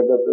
జగత్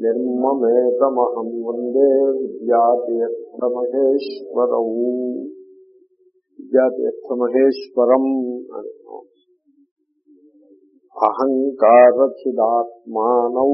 నిర్మమేకమహం వందే విద్యాతీర్థమహేశ్వరౌ విద్యాతీర్థమహేశ్వరం అని అహంకారచిదాత్మానౌ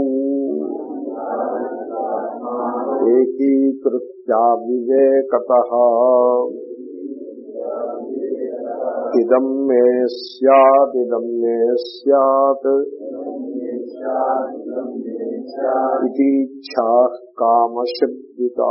ఏకీకృత్యా వివేకత ఇదం మే సదిదం మే సత్ ఇతీచ్ఛా కామశబ్దితా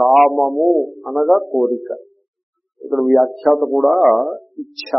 కామము అనగా కోరిక. ఇక్కడ వ్యాఖ్యాత కూడా ఇచ్ఛ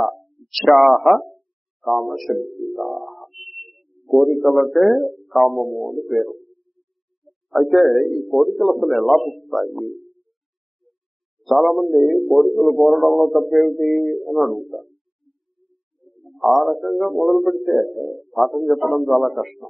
ఇచ్ఛా కామశబ్దితా. కోరికలకే కామము అని పేరు. అయితే ఈ కోరికలు అసలు ఎలా పుట్టుతాయి చాలా మంది కోరికలు కోరడంలో తప్పేమిటి అని అడుగుతారు. ఆ రకంగా మొదలు పెడితే పాఠం చెప్పడం చాలా కష్టం.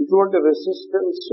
ఇటువంటి రెసిస్టెన్స్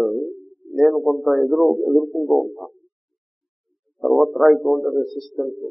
నేను కొంత ఎదురు ఎదుర్కొంటూ ఉంటాను. సర్వత్రా ఇటువంటి రెసిస్టెన్స్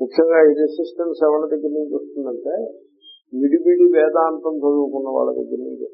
ముఖ్యంగా ఈ రెసిస్టెన్స్ ఎవరి దగ్గర నుంచి వస్తుందంటే విడివిడి వేదాంతం చదువుకున్న వాళ్ళ దగ్గర నుంచి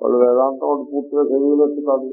వాళ్ళు వేదాంతం వాళ్ళు పూర్తిగా చదివినట్టు కాదు.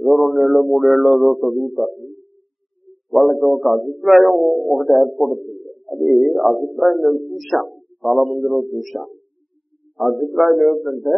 ఏదో రెండేళ్ళు మూడేళ్ళు ఏదో చదువుతారు. వాళ్ళకి ఒక అభిప్రాయం ఒకటి ఏర్పడుతుంది. అది అభిప్రాయం నేను చూశాను చాలా మందిలో చూశాను ఆ అభిప్రాయం ఏమిటంటే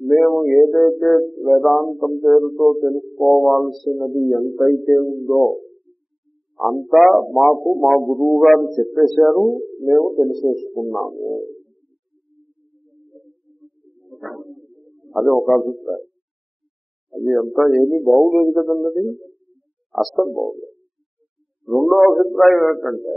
మేము ఏదైతే వేదాంతం పేరుతో తెలుసుకోవాల్సినది ఎంతైతే ఉందో అంతా మాకు మా గురువు గారు చెప్పేశారు మేము తెలిసేసుకున్నాము. అది ఒక అభిప్రాయం. అది అంతా ఏమీ బాగులేదు కదండి అస్సలు బాగులేదు. రెండో అభిప్రాయం ఏంటంటే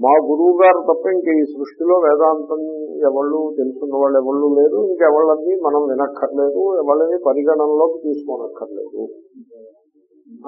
మా గురువు గారు తప్ప ఇంక ఈ సృష్టిలో వేదాంతం ఎవళ్ళు తెలుసుకున్న వాళ్ళు ఎవళ్ళు లేరు. ఇంకెవళ్ళని మనం వినక్కర్లేదు. ఎవళ్ళని పరిగణనలోకి తీసుకోనక్కర్లేదు.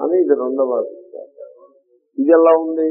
అని ఇది రెండవ ఇది ఎలా ఉంది?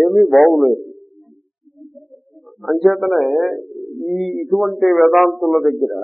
ఏమీ బాగులేదు. అంచేతనే ఈ ఇటువంటి వేదాంతుల దగ్గర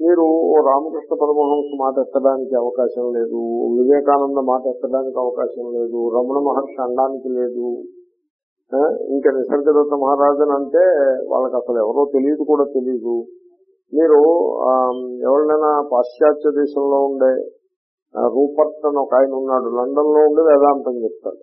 మీరు ఓ రామకృష్ణ పరమహంస మాట ఎత్తడానికి అవకాశం లేదు వివేకానంద మాట ఎత్తడానికి అవకాశం లేదు రమణ మహర్షి అనడానికి లేదు. ఇంకా నిసర్గదత్త మహారాజన్ అంటే వాళ్ళకి అసలు ఎవరో తెలియదు కూడా తెలియదు మీరు ఎవరినైనా పాశ్చాత్య దేశంలో ఉండే రూపర్ట్ అని ఒక ఆయన ఉన్నాడు లండన్లో ఉండి వేదాంతం చెప్తాడు.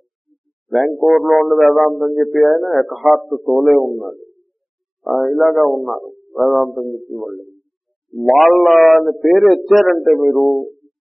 బ్యాంకోర్లో ఉండి వేదాంతం చెప్పి ఆయన ఎకహార్ట్ తోలే ఉన్నాడు. ఇలాగా ఉన్నారు వేదాంతం చెప్పిన వాళ్ళు. వాళ్ళని పేరు ఎత్తారంటే మీరు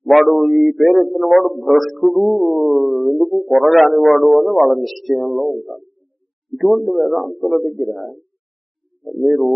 వాడు ఈ పేరు ఎత్తిన వాడు భ్రష్టుడు ఎందుకు కొరగానివాడు అని వాళ్ళ నిశ్చయంలో ఉంటారు. ఇటువంటి వేదాంతుల దగ్గర మీరు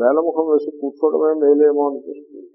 వేలముఖం వేసి కూర్చోవడమే మేలేమో అనిపిస్తుంది.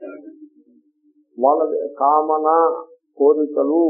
వాళ్ళ కామన కోరికలు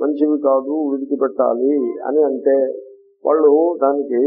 మంచివి కాదు విడిచిపెట్టాలి అని అంటే వాళ్ళు దానికి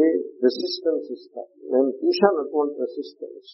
రెసిస్టెన్స్ ఇస్తారు. నేను చూశాను అటువంటి రెసిస్టెన్స్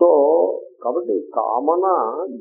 సో కాబట్టి కామన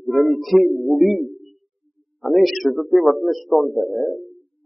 గ్రంథి ముడి అని శృతి వర్ణిస్తుంటే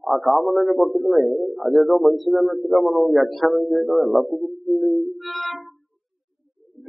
ఆ కామనని పట్టుకుని అదేదో మంచిదన్నట్టుగా మనం వ్యాఖ్యానం చేయడం ఎలా కుదురుతుంది?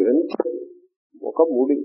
గ్రంథి ఒక ముడి.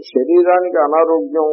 శరీరానికి అనారోగ్యం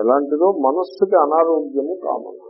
ఎలాంటిదో మనస్సుకి అనారోగ్యము కామన.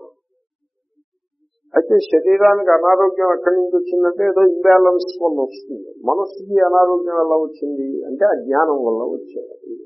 అయితే శరీరానికి అనారోగ్యం ఎక్కడి నుంచి వచ్చిందంటే ఏదో ఇంబ్యాలెన్స్ వల్ల వస్తుంది. మనస్సుకి అనారోగ్యం ఎలా వచ్చింది అంటే అజ్ఞానం వల్ల వచ్చేది.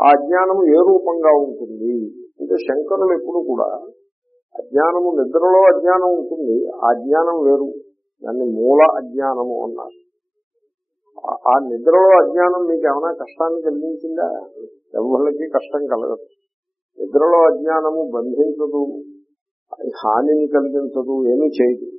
ఆ అజ్ఞానము ఏ రూపంగా ఉంటుంది? అంటే శంకరులు ఎప్పుడు కూడా అజ్ఞానము నిద్రలో అజ్ఞానం ఉంటుంది ఆ అజ్ఞానం వేరు. దాన్ని మూల అజ్ఞానము అన్నారు. ఆ నిద్రలో అజ్ఞానం మీకు ఏమైనా కష్టాన్ని కలిగించిందా? ఎవరికి కష్టం కలగదు. నిద్రలో అజ్ఞానము బంధించదు. హానిని కలిగించదు ఏమీ చేయదు.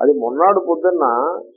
అది మొన్నాడు పొద్దున్న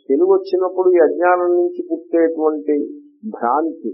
తెలివి వచ్చినప్పుడు ఈ అజ్ఞానం నుంచి పుట్టేటువంటి భ్రాంతి.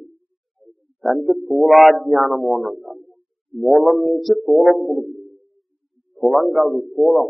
దానికి స్థూలాజ్ఞానము అని అంటారు. మూలం నుంచి తూలం పుడుతుంది. స్థూలం కాదు తూలం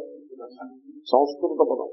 సంస్కృత పదం.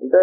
అంటే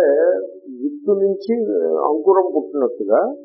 విత్తు నుంచి అంకురం పుట్టినట్టుగా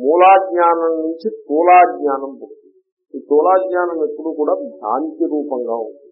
మూలాజ్ఞానం నుంచి స్థూలాజ్ఞానం పుట్టింది ఈ స్థూలాజ్ఞానం ఎప్పుడు కూడా భ్రాంతి రూపంగా ఉంటుంది.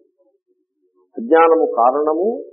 అజ్ఞానము కారణము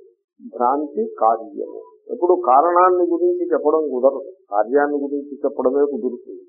భ్రాంతి కార్యము. ఎప్పుడు కారణాన్ని గురించి చెప్పడం కుదరదు. కార్యాన్ని గురించి చెప్పడమే కుదురుతుంది.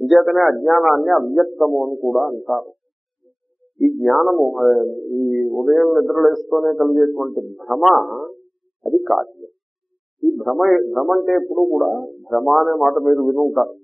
ఇంచేతనే అజ్ఞానాన్ని అవ్యక్తము అని కూడా అంటారు. ఈ జ్ఞానము ఈ ఉదయం నిద్రలేస్తూనే కలిగేటువంటి భ్రమ అది కార్యం. ఈ భ్రమ భ్రమ అంటే ఎప్పుడు కూడా భ్రమ అనే మాట మీరు వినుంటారు.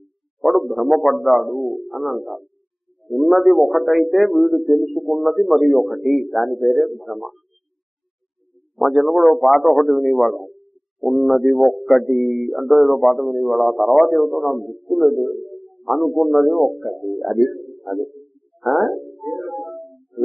వాడు భ్రమపడ్డాడు అని అంటారు. ఉన్నది ఒకటైతే వీడు తెలుసుకున్నది మరి ఒకటి. దాని పేరే భ్రమ. మా చిన్నప్పుడు పాట ఒకటి వినేవాడు ఉన్నది ఒక్కటి అంటూ ఏదో పాట వినేవాడు ఆ తర్వాత ఏమిటో నాకు గుర్తు లేదు. అనుకున్నది ఒక్కటి అది అది.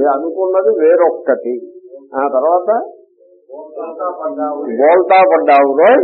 అనుకున్నది వేరొక్కటి. ఆ తర్వాత? బోల్తా పడ్డావు రోయ్.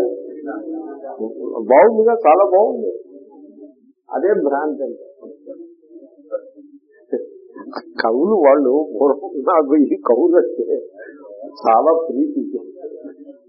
బాగుందిగా చాలా బాగుంది. అదే భ్రాంతి అంటే. కవులు వాళ్ళు పూర్వం నాకు ఈ కవులు అంటే చాలా ప్రీతి.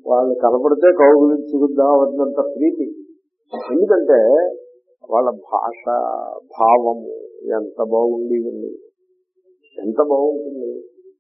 వాళ్ళు కనపడితే కౌగులించుకుందాం అన్నంత ప్రీతి. ఎందుకంటే వాళ్ళ భాష భావము ఎంత బాగుంది ఎంత బాగుంటుంది.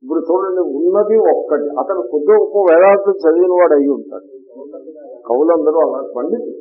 ఇప్పుడు చూడండి ఉన్నది ఒక్కటి. అతను కొద్ది గొప్ప వేదాంతం చదివిన వాడు అయి ఉంటాడు. కవులందరూ అలా పండితులు.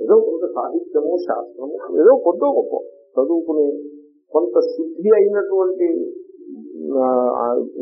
ఏదో కొంత సాహిత్యము శాస్త్రము ఏదో కొద్ది గొప్ప చదువుకుని కొంత శుద్ధి అయినటువంటి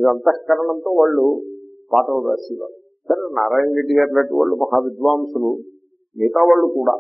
అంతఃకరణంతో వాళ్ళు పాటలు రాసేవారు. సరే నారాయణ రెడ్డి గారు లాంటి వాళ్ళు మహా విద్వాంసులు మిగతా వాళ్ళు కూడా.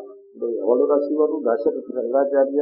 ఎవరు రాసేవారు? దాశరథి రంగాచార్య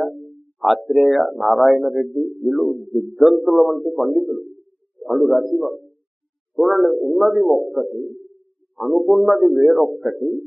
ఆత్రేయ నారాయణ రెడ్డి వీళ్ళు దిగ్గంతుల వంటి పండితులు. వాళ్ళు రాసేవారు. చూడండి ఉన్నది ఒక్కటి అనుకున్నది వేరొక్కటి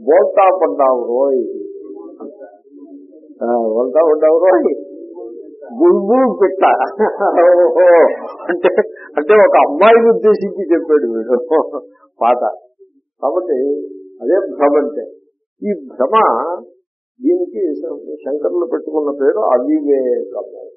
బోల్తా పడ్డావు రోయ్. ఆ, పడ్డావు రోయ్. బుల్బుల్ పెట్ట ఓహో. అంటే అంటే ఒక అమ్మాయిని ఉద్దేశించి చెప్పాడు వీడు. పాట కాబట్టి అదే భ్రమ అంటే. ఈ భ్రమ దీనికి శంకరులు పెట్టుకున్న పేరు అవివేకము.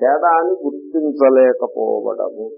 తేడా అని గుర్తించలేకపోవడము.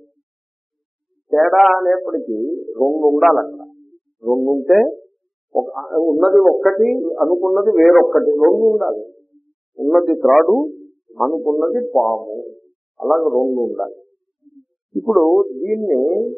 తేడా అనేప్పటికీ రెండు ఉండాలక్కడ రెండు ఉంటే ఒక ఉన్నది ఒక్కటి అనుకున్నది వేరొక్కటి. రెండు ఉండాలి. ఉన్నది త్రాడు అనుకున్నది పాము. అలాగే రెండు ఉండాలి. ఇప్పుడు దీన్ని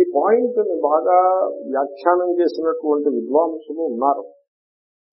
ఈ పాయింట్ని బాగా వ్యాఖ్యానం చేసినటువంటి విద్వాంసులు ఉన్నారు.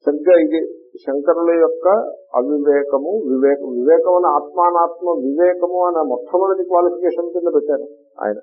సరిగ్గా ఇది శంకరుల యొక్క అవివేకము వివేకం. వివేకం అనే ఆత్మానాత్మ వివేకము అనే మొట్టమొదటి క్వాలిఫికేషన్ కింద పెట్టారు ఆయన.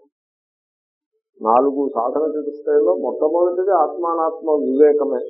నాలుగు సాధన చతుష్టయంలో మొట్టమొదటిది ఆత్మానాత్మ వివేకమే.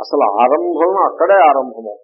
అసలు ఆరంభం అక్కడే ఆరంభమవుతుంది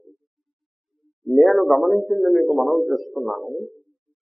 నేను గమనించింది మీకు మనం చేస్తున్నాను.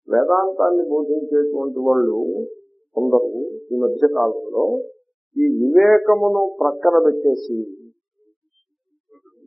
వేదాంతాన్ని బోధించేటువంటి వాళ్ళు కొందరు ఈ మధ్య కాలంలో ఈ వివేకమును ప్రక్కన పెట్టేసి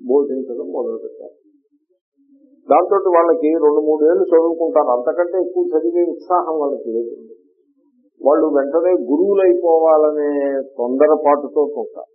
బోధించడం మొదలుపెట్టారు. దాంతో వాళ్ళకి రెండు మూడేళ్ళు చదువుకుంటారు. అంతకంటే ఎక్కువ చదివే ఉత్సాహం వాళ్ళకి లేదు. వాళ్ళు వెంటనే గురువులు అయిపోవాలనే తొందరపాటుతో ఉంటారు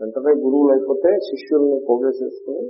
వెంటనే గురువులు అయిపోతే శిష్యుల్ని పోగేసేసుకుని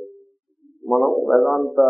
మనం వేదాంత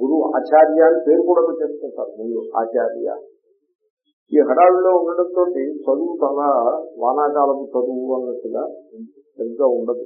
గురువు ఆచార్య అని పేరు కూడా పెట్టేసుకుంటారు ముందు ఆచార్య. ఈ హడావిలో ఉండడంతో చదువు చాలా వానాకాలం చదువు అన్నట్టుగా సరిగ్గా ఉండదు.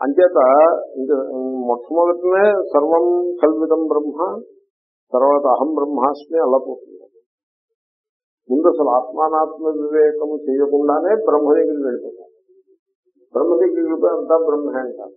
అంచేత ఇంకా మొట్టమొదటినే సర్వం కల్విదం బ్రహ్మ తర్వాత అహం బ్రహ్మాస్మి అలా పోతుంది. ముందు అసలు ఆత్మానాత్మ వివేకము చేయకుండానే బ్రహ్మ దగ్గరికి వెళ్ళిపోతాం. బ్రహ్మ దగ్గరికి వెళ్ళిపోయి అంతా బ్రహ్మే అంటారు.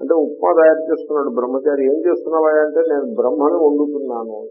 అంటే ఉప్మా తయారు చేస్తున్నాడు బ్రహ్మచారి. ఏం చేస్తున్నావా అంటే నేను బ్రహ్మను వండుతున్నాను.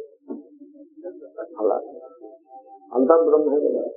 అలా. అంతా బ్రహ్మే కదా.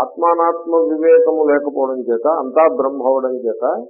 ఆత్మానాత్మ వివేకము లేకపోవడం చేత అంతా బ్రహ్మ అవడం చేత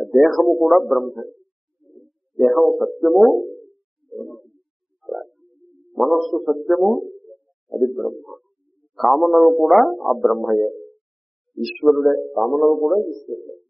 దేహము కూడా బ్రహ్మే. దేహం సత్యము అలా. మనస్సు సత్యము అది బ్రహ్మ. కామనలు కూడా ఆ బ్రహ్మయే. ఈశ్వరుడే. కామనలు కూడా ఈశ్వరుడే.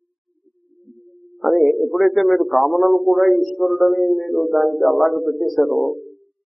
అని ఎప్పుడైతే మీరు కామనలు కూడా ఈశ్వరుడని మీరు దానికి అలాగే పెట్టేశారో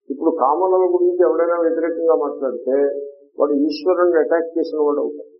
ఇప్పుడు కామనల గురించి ఎవరైనా వ్యతిరేకంగా మాట్లాడితే వాడు ఈశ్వరుని అటాక్ చేసిన వాడు అవుతాడు.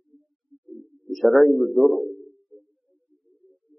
సరే ఇది దూరం.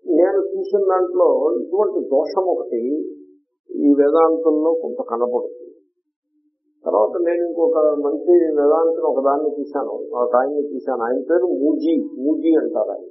నేను చూసిన దాంట్లో ఇటువంటి దోషం ఒకటి ఈ వేదాంతంలో కొంత కనపడుతుంది. తర్వాత నేను ఇంకొక మంచి వేదాంతం ఒక దాన్ని తీశాను ఒక ఆయన్ని తీశాను ఆయన పేరు మూజీ. మూజీ అంటారు ఆయన.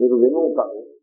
మీరు విని ఉంటారు.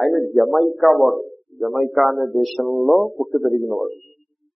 ఆయన జమైకా వాడు. జమైకా అనే దేశంలో పుట్టి పెరిగిన వాడు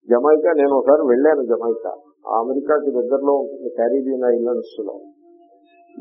జమైకా నేను ఒకసారి వెళ్ళాను జమైకా. అమెరికాకి దగ్గరలో ఉంటుంది క్యారీబియన్ ఐలాండ్స్లో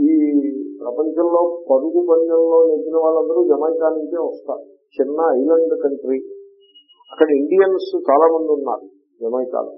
ఈ ప్రపంచంలో పరుగు పందెంలో నెగ్గిన వాళ్ళందరూ జమైకా నుంచే వస్తారు. చిన్న ఐలాండ్ కంట్రీ. అక్కడ ఇండియన్స్ చాలా మంది ఉన్నారు జమైకాలో.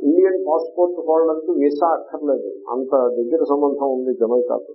ఇండియన్ పాస్పోర్ట్ హోల్డర్కి వీసా అక్కర్లేదు. అంత దగ్గర సంబంధం ఉంది జమైకాతో.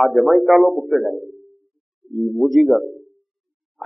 ఆ జమైకాలో పుట్టాడు ఆయన. ఈ మూజీ గారు.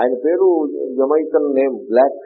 ఆయన పేరు Jamaican name black.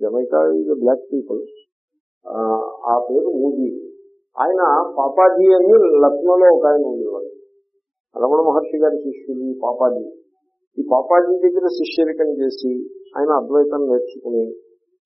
Jamaica is black people. ఆ పేరు మూజీ. ఆయన పాపాజీ అని లక్నోలో ఒక ఆయన ఉండేవాడు. రమణ మహర్షి గారి శిష్యుడు పాపాజీ. ఈ పాపాజీ దగ్గర శిష్యరికం చేసి ఆయన అద్వైతం నేర్చుకుని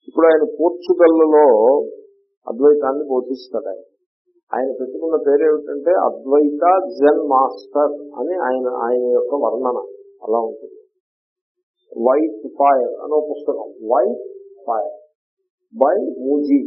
ఇప్పుడు ఆయన పోర్చుగల్లో అద్వైతాన్ని బోధిస్తాడు ఆయన. ఆయన పెట్టుకున్న పేరు ఏమిటంటే అద్వైత జెన్ మాస్టర్ అని ఆయన ఆయన యొక్క వర్ణన. అలా ఉంటుంది. వైట్ ఫైర్ అనే పుస్తకం. వైట్ ఫైర్ బై మూజీ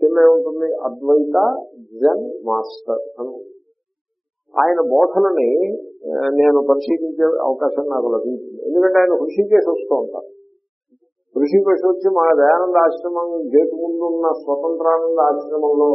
కింద ఏముంటుంది? అద్వైత జెన్ మాస్టర్ అని ఆయన బోధనని నేను పరిశీలించే అవకాశం నాకు లభించింది. ఎందుకంటే ఆయన హృషికేశ్ వస్తూ ఉంటారు. హృషికేశ్ వచ్చి మా దయానంద ఆశ్రమం గేటు ముందున్న స్వతంత్రానంద ఆశ్రమంలో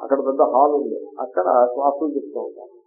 అక్కడ పెద్ద హాల్ ఉంది. అక్కడ క్లాసులు చెప్తూ ఉంటాను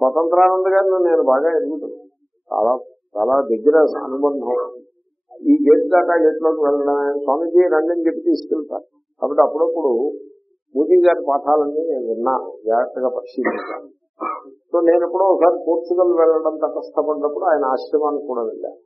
స్వతంత్రానంద గారిని నేను బాగా ఎదుగుతాను చాలా చాలా దగ్గర అనుబంధం ఈ గేట్ దాకా గేట్లోకి వెళ్ళడం స్వామిజీ స్వామీజీ రండి చెప్పి తీసుకెళ్తారు కాబట్టి అప్పుడప్పుడు మోదీ గారి పాఠాలన్నీ నేను విన్నాను జాగ్రత్తగా పరిశీలించాను. సో నేను ఎప్పుడో ఒకసారి పోర్చుగల్ వెళ్ళడం తటస్థపడినప్పుడు ఆయన ఆశ్రమానికి కూడా వెళ్ళాను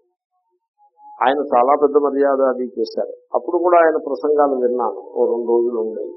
ఆయన చాలా పెద్ద మర్యాద అది చేశారు. అప్పుడు కూడా ఆయన ప్రసంగాలు విన్నాను. ఓ రెండు రోజులు ఉండేవి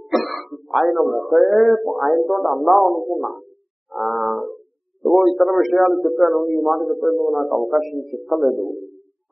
ఆయన ఒకే ఆయనతో అందాం అనుకున్నా. ఏవో ఇతర విషయాలు చెప్పాను. ఈ మాట చెప్పేందుకు నాకు అవకాశం చిక్కలేదు.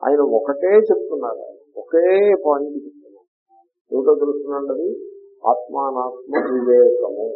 ఆయన ఒకటే చెప్తున్నారు. ఒకే పాయింట్ చెప్తున్నారు ఏమిటో తెలుస్తుందండి? ఆత్మానాత్మ వివేకము.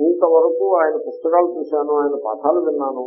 ఇంతవరకు ఆయన పుస్తకాలు చూశాను ఆయన పాఠాలు విన్నాను.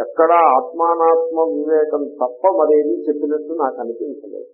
ఎక్కడ ఆత్మానాత్మ వివేకం తప్ప మరేది చెప్పినట్టు నాకు అనిపించలేదు.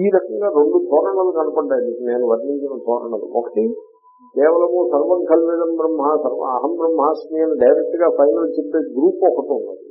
ఈ రకంగా రెండు ధోరణులు కనపడ్డాయి. నేను వర్ణించిన ధోరణులు. ఒకటి కేవలము సర్వం కల్విదం బ్రహ్మ సర్వ అహం బ్రహ్మాస్మి అని డైరెక్ట్గా ఫైనల్ చెప్పే గ్రూప్ ఒకటి ఉన్నది.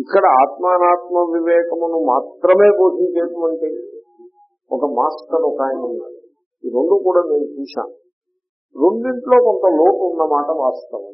ఇక్కడ ఆత్మానాత్మ వివేకమును మాత్రమే బోధించేటువంటి ఒక మాస్టర్ ఒక ఆయన ఉన్నాడు. ఈ రెండు కూడా నేను చూశాను. రెండింట్లో కొంత లోటు ఉన్నమాట వాస్తవం.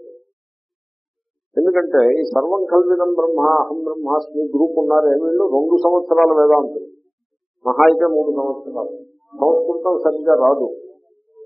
ఎందుకంటే ఈ సర్వం కల్విదం బ్రహ్మ అహం బ్రహ్మాస్మి గ్రూప్ ఉన్నారే వీళ్ళు రెండు సంవత్సరాల వేదాంతులు. మహా అయితే మూడు సంవత్సరాలు. సంస్కృతం సరిగ్గా రాదు.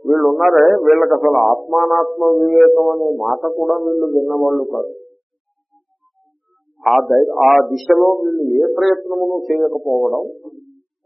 వీళ్ళు ఉన్నారే వీళ్ళకి అసలు ఆత్మానాత్మ వివేకం అనే మాట కూడా వీళ్ళు విన్నవాళ్ళు కాదు. ఆ దై ఆ దిశలో వీళ్ళు ఏ ప్రయత్నమును చేయకపోవడం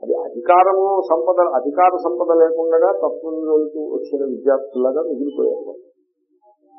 అది అధికారము సంపద అధికార సంపద లేకుండా తత్వంలోకి వచ్చిన విద్యార్థులాగా మిగిలిపోయారు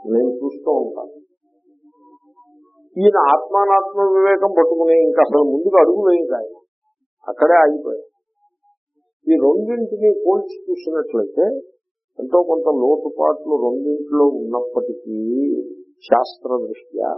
నేను చూస్తూ ఉంటాను. ఈయన ఆత్మానాత్మ వివేకం పట్టుకుని ఇంకా అసలు ముందుకు అడుగు వేయక ఆయన. అక్కడే ఆగిపోయారు ఈ రెండింటిని పోల్చి చూసినట్లయితే ఎంతో కొంత లోటుపాట్లు రెండింటిలో ఉన్నప్పటికీ శాస్త్ర దృష్ట్యా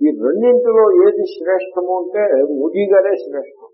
ఈ రెండింటిలో ఏది శ్రేష్టము అంటే మోదీ గారే శ్రేష్టం.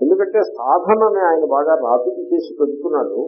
ఎందుకంటే సాధనని ఆయన బాగా రాపిడి చేసి పెడుతున్నాడు.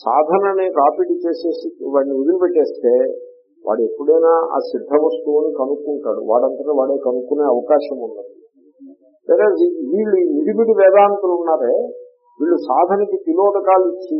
సాధనని రాపిడి చేసేసి వాడిని వదిలిపెట్టేస్తే వాడు ఎప్పుడైనా ఆ సిద్ధ వస్తువుని కనుక్కుంటాడు. వాడంతటా వాడే కనుక్కునే అవకాశం ఉన్నది సరే వీళ్ళు ఈ విడివిడి వేదాంతులు ఉన్నారే వీళ్ళు సాధనకి తిలోదకాలు ఇచ్చి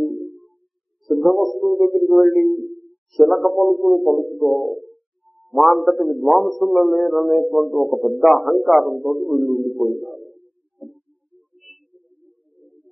సిద్ధ వస్తువు దగ్గరికి వెళ్ళి శిలక పలుకులు పలుకుతో మా అంతటి విద్వాంసులు లేరనేటువంటి ఒక పెద్ద అహంకారంతో వీళ్ళు ఉండిపోయినారు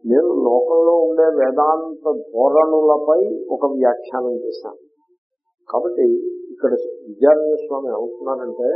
నేను లోకంలో ఉండే వేదాంత ధోరణులపై ఒక వ్యాఖ్యానం చేశాను. కాబట్టి ఇక్కడ విద్యారణ్య స్వామి ఏమవుతున్నారంటే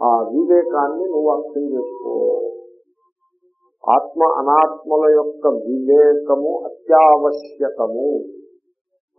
ఆ వివేకాన్ని నువ్వు అర్థం చేసుకో. ఆత్మ అనాత్మల యొక్క వివేకము అత్యావశ్యకము.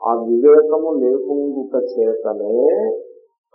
ఆ వివేకము లేకుండుట చేతనే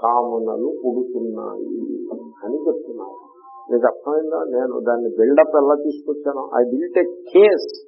కామనలు పుడుతున్నాయి అని చెప్తున్నారు మీకు అర్థమైందా? నేను దాన్ని బిల్డప్ ఎలా తీసుకొచ్చాను? I built a case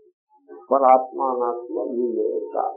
for ఆత్మానాత్మ వివేక.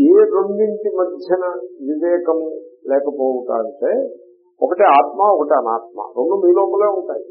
ఏ రెండింటి మధ్యన వివేకము లేకపోవటం అంటే ఒకటి ఆత్మ ఒకటి అనాత్మ. రెండు మీ లోపలే ఉంటాయి.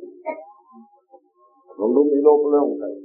రెండు మీ లోపలే ఉంటాయి.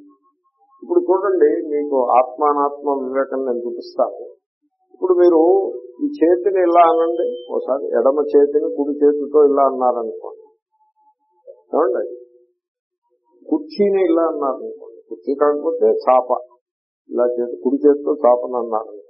ఇప్పుడు చూడండి మీకు ఆత్మానాత్మ వివేకం నేను చూపిస్తాను. ఇప్పుడు మీరు ఈ చేతిని ఇలా అనండి ఒకసారి ఎడమ చేతిని కుడి చేతితో ఇలా అన్నారనుకోండి. ఏమండి? కుర్చీని ఇలా అన్నారనుకోండి. కుర్చీ కాకపోతే చాప. ఇలా చేతి కుడి చేతితో చాపను అన్నారనుకోండి.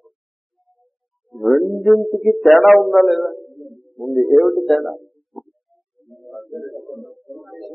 రెండింటికి తేడా ఉందా లేదా? ఉంది. ఏమిటి తేడా?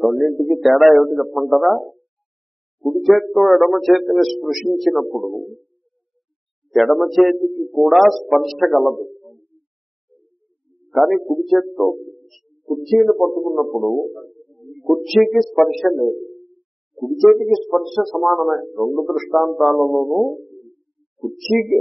రెండింటికి తేడా ఏమిటి చెప్పమంటారా? కుడి చేతితో ఎడమ చేతిని స్పృశించినప్పుడు ఎడమ చేతికి కూడా స్పర్శ కలదు. కానీ కుడి చేతితో కుర్చీని పట్టుకున్నప్పుడు కుర్చీకి స్పర్శ లేదు. కుడి చేతికి స్పర్శ సమానమే. రెండు దృష్టాంతాలలోనూ కుర్చీకి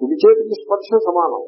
కుడి చేతికి స్పర్శ సమానం.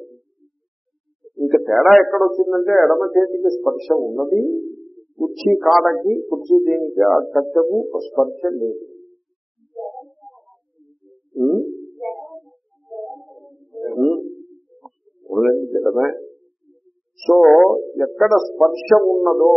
ఇంకా తేడా ఎక్కడ వచ్చిందంటే ఎడమ చేతికి స్పర్శ ఉన్నది కుర్చీ కాడకి కుర్చీ దేనికి ఆ కట్టకు స్పర్శ లేదు. జడమే సో ఎక్కడ స్పర్శ ఉన్నదో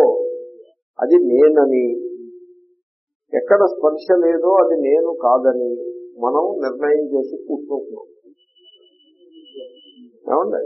అది నేనని. ఎక్కడ స్పర్శ లేదో అది నేను కాదని మనం నిర్ణయం చేసి కూర్చుంటున్నాం. ఏమండి?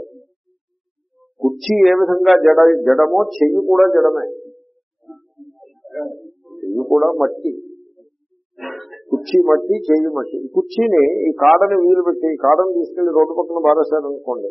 కుర్చీ ఏ విధంగా జడ జడమో చెయ్యి కూడా జడమే. ఇవి కూడా మట్టి. కుర్చీ మట్టి చేయి మట్టి. ఈ కుర్చీని ఈ కాడని వీలు పెట్టి ఈ కాడని తీసుకెళ్ళి రోడ్డు పక్కన బారేశారనుకోండి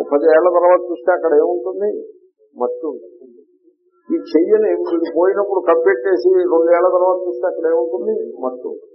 ఒక పది ఏళ్ళ తర్వాత చూస్తే అక్కడ ఏముంటుంది? మట్టి ఉంటుంది. ఈ చెయ్యని మీరు పోయినప్పుడు కప్పెట్టేసి రెండేళ్ళ తర్వాత చూస్తే అక్కడ ఏముంటుంది? మట్టి ఉంటుంది.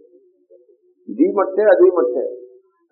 ఇది మట్టే అది మట్టే.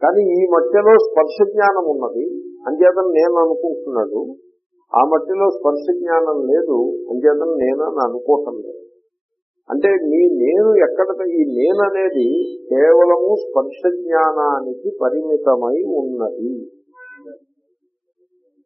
కానీ ఈ మట్టిలో స్పర్శ జ్ఞానం ఉన్నది. అంచేతను నేను అనుకుంటున్నాడు ఆ మట్టిలో స్పర్శ జ్ఞానం లేదు. అంచేతను నేను అనుకోవటం లేదు. అంటే నీ నేను ఎక్కడ ఈ నేను అనేది కేవలము స్పర్శ జ్ఞానానికి పరిమితమై ఉన్నది.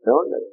ఏమండి?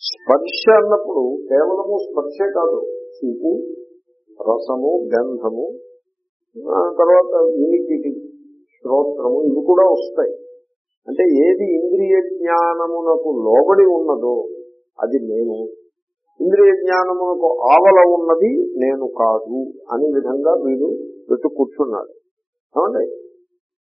స్పర్శ అన్నప్పుడు కేవలము స్పర్శే కాదు. చూపు రసము గంధము తర్వాత వినికిడి శ్రోత్రము ఇవి కూడా వస్తాయి. అంటే ఏది ఇంద్రియ జ్ఞానమునకు లోబడి ఉన్నదో అది నేను. ఇంద్రియ జ్ఞానమునకు ఆవల ఉన్నది నేను కాదు అనే విధంగా వీడు పెట్టు కూర్చున్నాడు ఏమండి?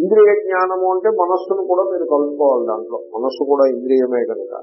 ఇంద్రియ జ్ఞానము అంటే మనస్సును కూడా మీరు కలుపుకోవాలి దాంట్లో. మనస్సు కూడా ఇంద్రియమే కనుక.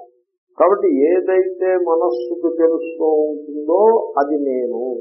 కాబట్టి ఏదైతే మనస్సుకు తెలుస్తూ ఉంటుందో అది నేను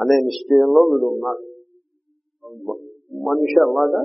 అనే నిశ్చయంలో వీడు ఉన్నాడు. మనిషి అలాగా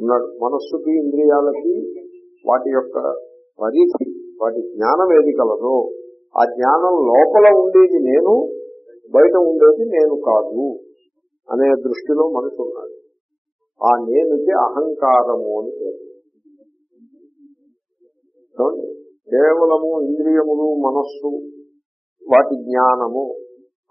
ఉన్నాడు. మనస్సుకి ఇంద్రియాలకి వాటి యొక్క పరిధి వాటి జ్ఞానం ఏది కలదో ఆ జ్ఞానం లోపల ఉండేది నేను బయట ఉండేది నేను కాదు అనే దృష్టిలో మనసు ఉన్నాడు ఆ నేనుకి అహంకారము అని పేరు. కేవలము ఇంద్రియములు మనస్సు వాటి జ్ఞానము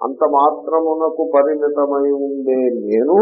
అంత మాత్రమునకు పరిమితమై ఉండే నేను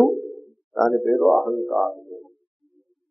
దాని పేరు అహంకారము.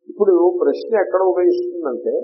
ఇప్పుడు ప్రశ్న ఎక్కడ ఉదయిస్తుందంటే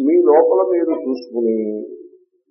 మీ లోపల మీరు చూసుకుని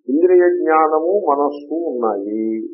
ఇంద్రియ జ్ఞానము మనస్సు ఉన్నాయి.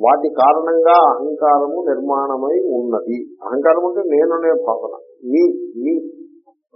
వాటి కారణంగా అహంకారము నిర్మాణమై ఉన్నది. అహంకారం అంటే నేననే భావన. Me me.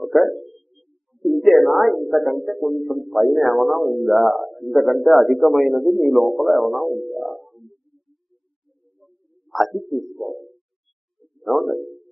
ఓకే? ఇంతేనా? ఇంతకంటే కొంచెం పైన ఏమైనా ఉందా? ఇంతకంటే అధికమైనది మీ లోపల ఏమైనా ఉందా? అది చూసుకోవాలి. ఏమండి?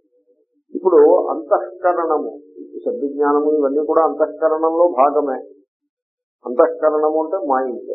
ఇప్పుడు అంతఃకరణము శబ్దజ్ఞానము ఇవన్నీ కూడా అంతఃకరణంలో భాగమే. అంతఃకరణము అంటే మైండ్.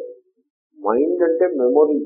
మైండ్ అంటే మెమొరీ.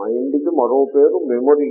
మైండ్కి మరో పేరు మెమొరీ.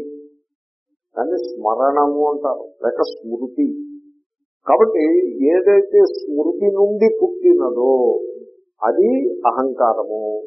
దాన్ని స్మరణము అంటారు లేక స్మృతి. కాబట్టి ఏదైతే స్మృతి నుండి పుట్టినదో అది అహంకారము.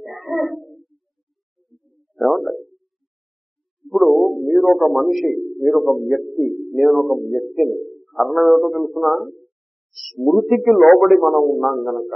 ఏమండి ఇప్పుడు మీరు ఒక మనిషి మీరు ఒక వ్యక్తి నేను ఒక వ్యక్తిని. కారణం ఏమిటో తెలుసిన? స్మృతికి లోబడి మనం ఉన్నాం గనక.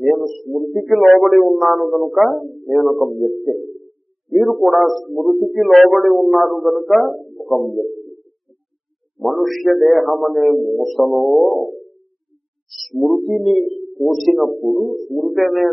నేను స్మృతికి లోబడి ఉన్నాను కనుక నేను ఒక వ్యక్తి. మీరు కూడా స్మృతికి లోబడి ఉన్నారు కనుక ఒక వ్యక్తి. మనుష్య దేహం అనే మూసలో స్మృతిని పోసినప్పుడు స్మృతి అనే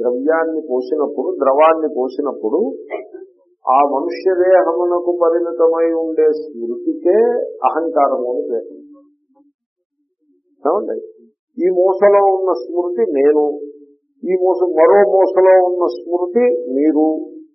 ద్రవ్యాన్ని పోసినప్పుడు ద్రవాన్ని పోసినప్పుడు ఆ మనుష్య దేహమునకు పరిమితమై ఉండే స్మృతికే అహంకారము అని పేరు. ఏమండి? ఈ మూసలో ఉన్న స్మృతి నేను ఈ మూస మరో మూసలో ఉన్న స్మృతి మీరు.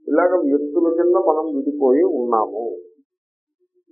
ఇలాగ వ్యక్తుల కింద మనం విడిపోయి ఉన్నాము.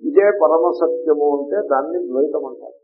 ఇదే పరమసత్యము అంటే దాన్ని ద్వైతం అంటారు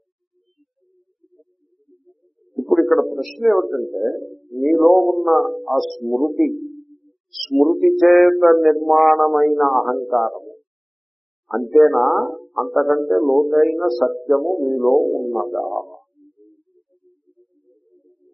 ఇప్పుడు ఇక్కడ ప్రశ్న ఏమిటంటే మీలో ఉన్న ఆ స్మృతి స్మృతి చేత నిర్మాణమైన అహంకారము. అంతేనా? అంతకంటే లోతైన సత్యము మీలో ఉన్నదా?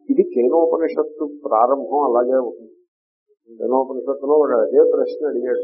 ఇది కేనోపనిషత్తు ప్రారంభం అలాగే ఉంది కేనోపనిషత్తులో వాడు అదే ప్రశ్న అడిగాడు.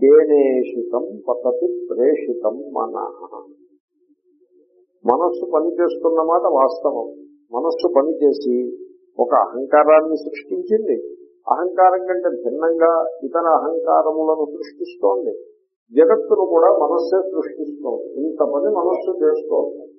కేనేషితం పతతి ప్రేషితం మన. మనస్సు పనిచేస్తున్న మాట వాస్తవం. మనస్సు పనిచేసి ఒక అహంకారాన్ని సృష్టించింది. అహంకారం కంటే భిన్నంగా ఇతర అహంకారములను సృష్టిస్తోంది. జగత్తును కూడా మనస్సే సృష్టిస్తోంది. ఇంత పని మనస్సు చేస్తోంది.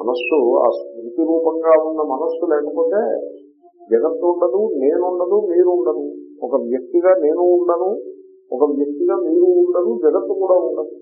మనస్సు ఆ స్మృతి రూపంగా ఉన్న మనస్సు లేకపోతే జగత్తు ఉండదు నేనుండదు మీరు ఉండదు. ఒక వ్యక్తిగా నేను ఉండను ఒక వ్యక్తిగా మీరు ఉండదు జగత్తు కూడా ఉండదు.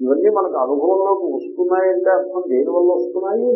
ఇవన్నీ మనకు అనుభవంలోకి వస్తున్నాయంటే అర్థం దేని వల్ల వస్తున్నాయి?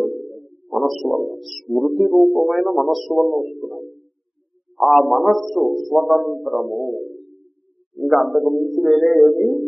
మనస్సు వల్ల. స్మృతి రూపమైన మనస్సు వల్ల వస్తున్నాయి. ఆ మనస్సు స్వతంత్రము. ఇంకా అంతకు మించి వేరే ఏది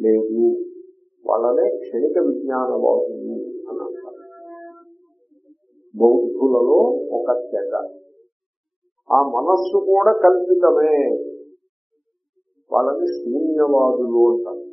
లేదు. వాళ్ళనే క్షణిక విజ్ఞానవాదులు అని అంటారు. బౌద్ధులలో ఒక తెగ. ఆ మనస్సు కూడా కల్పితమే. వాళ్ళని శూన్యవాదులు అంటారు.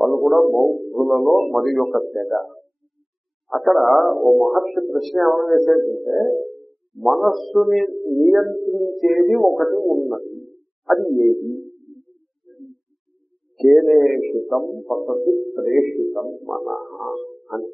వాళ్ళు కూడా బౌద్ధులలో మరి ఒక తెగ. అక్కడ ఓ మహర్షి ప్రశ్న ఏమైనా వేసేటంటే మనస్సుని నియంత్రించేది ఒకటి ఉన్నది. అది ఏది? కేనేషితం పద్ధతి ప్రేషితం మన అని.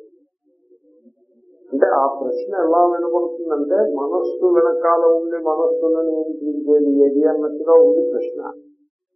అంటే ఆ ప్రశ్న ఎలా వినబడుతుందంటే మనస్సు వెనకాల ఉండి మనస్సును నియంత్రించేది ఏది అన్నట్టుగా ఉంది ప్రశ్న.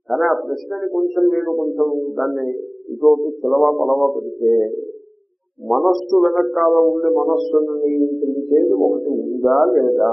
కానీ ఆ ప్రశ్నని కొంచెం మీరు కొంచెం దాన్ని ఇటువంటి పిలవా పొలవ పెడితే మనస్సు వెనకాల ఉండే మనస్సును నియంత్రించేది ఒకటి ఉందా లేదా?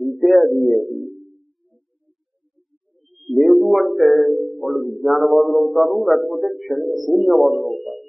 ఉంటే అది ఏది? లేదు అంటే వాళ్ళు విజ్ఞానవాదులు అవుతారు లేకపోతే క్షణ శూన్యవాదులు అవుతారు.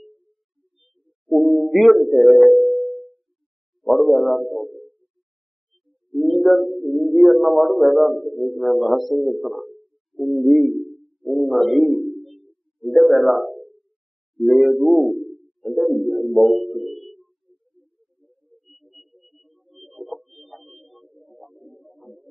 ఉంది అంటే వాడు వేదాంతం అవుతాడు. ఉంది అన్నవాడు వేదాంతం. మీకు నేను రహస్యం చెప్తున్నా. ఉంది ఉన్నది. అంటే వేదాంతం. లేదు అంటే బాగుంటుంది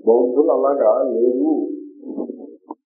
బౌద్ధులు అలాగా లేదు.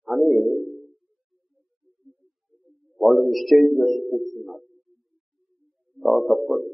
అని వాళ్ళు నిశ్చయం చేసి కూర్చున్నారు. చాలా తప్పదు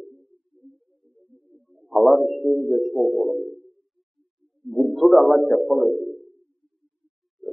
అలా నిశ్చయం చేసుకోకూడదు. బుద్ధుడు అలా చెప్పలేదు.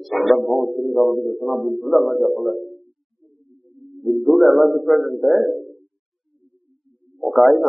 సందర్భం వచ్చింది కాబట్టి చెప్తున్నా బుద్ధుడు అలా చెప్పలేదు. బుద్ధుడు ఎలా చెప్పాడంటే ఒక ఆయన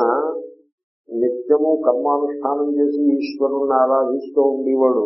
నిత్యము కర్మానుష్ఠానం చేసి ఈశ్వరుణ్ణి ఆరాధిస్తూ ఉండేవాడు.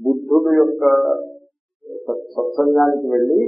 బుద్ధుడు యొక్క సత్సంగానికి వెళ్ళి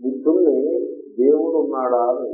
బుద్ధుడిని దేవుడు ఉన్నాడా అని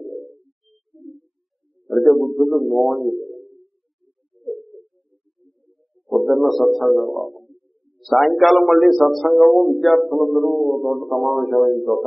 అయితే బుద్ధుడు నో అని పొద్దున్న సత్సంగం సాయంకాలం మళ్ళీ సత్సంగము విద్యార్థులందరూ ఒక సమావేశమైన చోట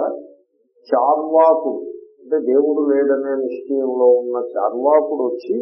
చార్వాకుడు అంటే దేవుడు లేడనే నిశ్చయంలో ఉన్న చార్వాకుడు వచ్చి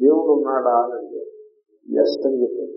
దేవుడు ఉన్నాడా? అని అడిగాడు. ఎస్ అని చెప్పాడు.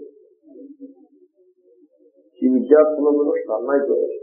ఈ విద్యార్థులందరూ స్టన్ అయిపోయారు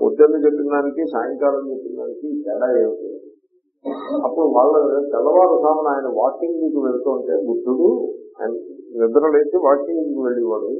పొద్దున్న చెప్పిన దానికి సాయంకాలం చెప్పిన దానికి తేడా ఏమిటి? అప్పుడు వాళ్ళ తెల్లవారుసామున ఆయన వాకింగ్కి వెళ్తుంటే బుద్ధుడు ఆయన నిద్రలేసి వాకింగ్ వెళ్ళేవాడు.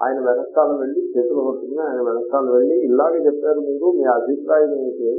ఆయన వెనకాల వెళ్ళి చేతులు పట్టుకుని ఆయన వెనకాల వెళ్ళి ఇలాగే చెప్పారు మీరు మీ అభిప్రాయం ఏంటి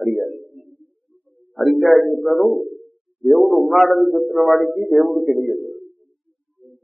అడిగారు. అడిగితే ఆయన చెప్పారు దేవుడు ఉన్నాడని చెప్పిన వాడికి దేవుడు తెలియదు.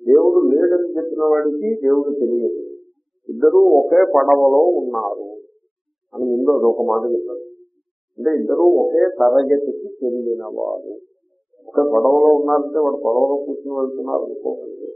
దేవుడు లేడని చెప్పిన వాడికి దేవుడు తెలియదు. ఇద్దరూ ఒకే పడవలో ఉన్నారు. అని ముందు ఒక మాట చెప్పారు. అంటే ఇద్దరూ ఒకే తరగతికి చెందిన వారు. ఒకే పడవలో ఉన్నారంటే వాడు పడవలో కూర్చుని వెళ్తున్నారు అనుకోకండి.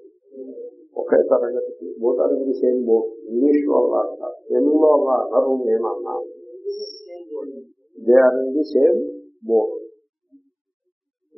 ఒకే తరగతికి. బోటానికి సేమ్ బోట్. ఇంగ్లీష్లో అలా అంటారు. తెలుగులో అలా అన్నారు నేను అన్నాను they are in the same boat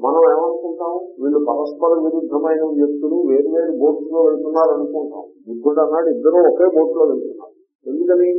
మనం ఏమనుకుంటాం? వీళ్ళు పరస్పర విరుద్ధమైన వ్యక్తులు వేరు వేరు బోట్స్లో వెళ్తున్నారు అనుకుంటాం బుద్ధుడు అన్నాడు ఇద్దరు ఒకే బోట్లో వెళ్తున్నారు. ఎందుకని?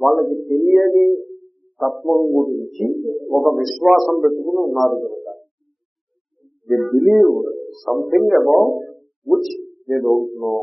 వాళ్ళకి తెలియని తత్వం గురించి ఒక విశ్వాసం పెట్టుకుని ఉన్నారు కనుక. They believe something about which they don't know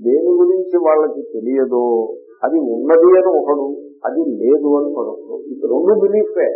దేని గురించి వాళ్ళకి తెలియదో అది ఉన్నది అని ఒకడు అది లేదు అని మరొకడు ఇది రెండు బిలీఫే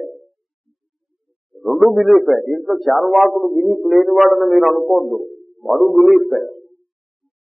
రెండు బిలీఫే దీంట్లో చార్వాకుడు బిలీఫ్ లేనివాడని మీరు అనుకోద్దు. వాడు బిలీఫే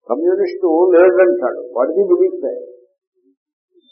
కమ్యూనిస్టు లేదంటాడు. వాడిది బిలీఫే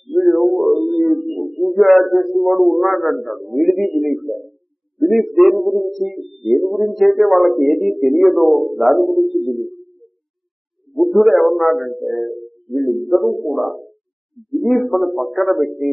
వీడు పూజ చేసేవాడు ఉన్నాడంటాడు. వీడిది బిలీఫే బిలీఫ్ దేని గురించి? దేని గురించి అయితే వాళ్ళకి ఏది తెలియదో దాని గురించి బిలీఫ్ బుద్ధుడు ఏమన్నాడంటే వీళ్ళిద్దరూ కూడా బిలీఫ్ని పక్కన పెట్టి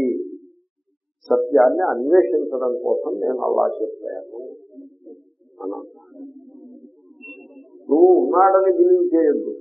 సత్యాన్ని అన్వేషించడం కోసం నేను అలా చెప్పాను అన్నా నువ్వు ఉన్నాడని బిలీవ్ చేయొద్దు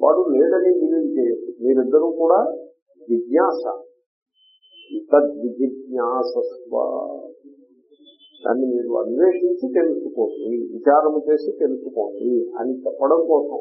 వాడు లేడని బిలీవ్ చేయొద్దు మీరిద్దరూ కూడా జిజ్ఞాస. తద్విజిజ్ఞాసస్వ. దాన్ని మీరు అన్వేషించి తెలుసుకోండి. విచారం చేసి తెలుసుకోండి అని చెప్పడం కోసం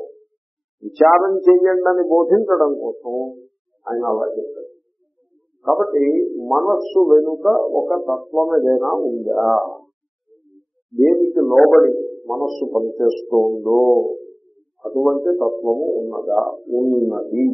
విచారం చేయండి అని బోధించడం కోసం ఆయన అలా చెప్తాడు కాబట్టి మనస్సు వెనుక ఒక తత్వం ఏదైనా ఉందా? దేనికి లోబడి మనస్సు పనిచేస్తుందో అటువంటి తత్వము ఉన్నదా? ఉన్నది.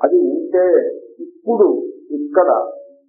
అది ఉంటే ఇప్పుడు ఇక్కడ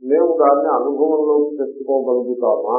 మేము దాన్ని అనుభవంలోకి తెచ్చుకోగలుగుతామా?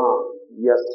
ఎస్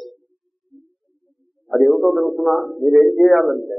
అది ఏమిటో తెలుసిన? మీరేం చేయాలంటే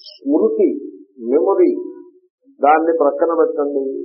స్మృతి మెమొరీ దాన్ని ప్రక్కన పెట్టండి.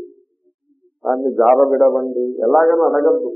దాన్ని జార విడవండి. ఎలాగైనా అడగద్దు.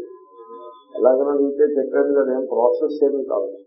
ఎలాగైనా అడిగితే చెప్పేది కదా. ఏం ప్రాసెస్ ఏమీ కాదు.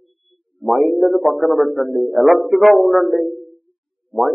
మైండ్ని పక్కన పెట్టండి. ఎలర్ట్గా గా ఉండండి.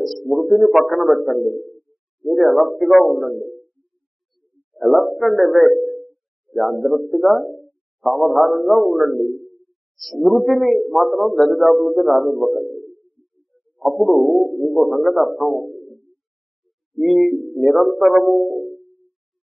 స్మృతిని పక్కన పెట్టండి. మీరు అలర్ట్గా ఉండండి. ఎలర్ట్ అండ్ అవే జాగ్రత్తగా సావధానంగా ఉండండి. స్మృతిని మాత్రం దరిదాపులకి రానివ్వకండి. అప్పుడు ఇంకో సంగతి అర్థం ఈ నిరంతరము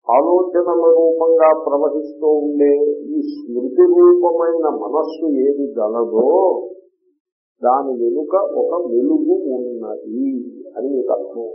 ఆలోచనల రూపంగా ప్రవహిస్తూ ఉండే ఈ స్మృతి రూపమైన మనస్సు ఏది గలదో దాని వెనుక ఒక వెలుగు ఉన్నది అని మీకు అర్థం.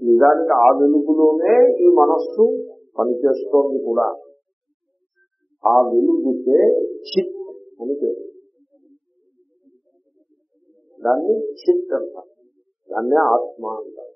నిజానికి ఆ వెలుగులోనే ఈ మనస్సు పనిచేస్తోంది కూడా. ఆ వెలుగుకే చిత్ అని పేరు. దాన్ని చిత్ అంటారు. దాన్నే ఆత్మ అంటారు.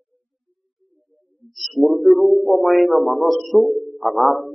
స్మృతి రూపమైన మనస్సు అనాత్మ.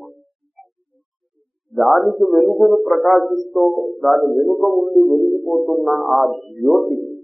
దానికి వెలుగును ప్రకాశిస్తూ దాని వెనుక ఉండి వెలిగిపోతున్న ఆ జ్యోతి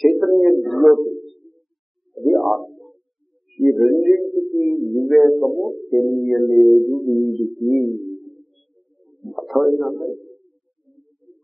చైతన్య జ్యోతి అది ఆత్మ. ఈ రెండింటికి వివేకము తెలియలేదు వీడికి. అర్థమైందండి?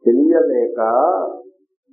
తెలియలేక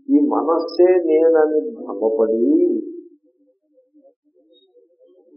ఈ మనస్సే నేనని భ్రమపడి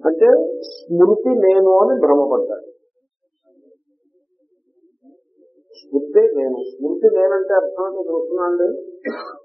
అంటే స్మృతి నేను అని భ్రమపడ్డాడు. స్మృతి నేను. స్మృతి నేనంటే అర్థం చూస్తున్నాండి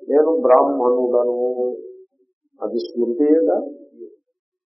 నేను బ్రాహ్మణుడను. అది స్మృతిగా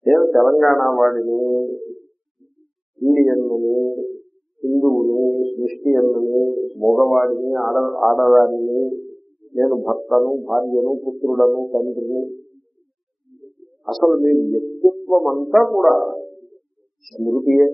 నేను తెలంగాణ వాడిని ఇండియన్నుని హిందువుని క్రిస్టియన్నుని మగవాడిని ఆడ ఆడదానిని నేను భర్తను భార్యను పుత్రుడను తండ్రిని అసలు మీ వ్యక్తిత్వం అంతా కూడా స్మృతియే.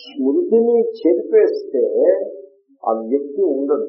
స్మృతిని చెరిపేస్తే ఆ వ్యక్తి ఉండడు.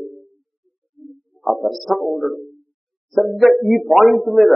ఆ పర్సన్ ఉండడు. సరిగ్గా ఈ పాయింట్ మీద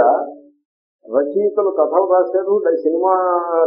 రచయితలు కథలు రాశారు సినిమా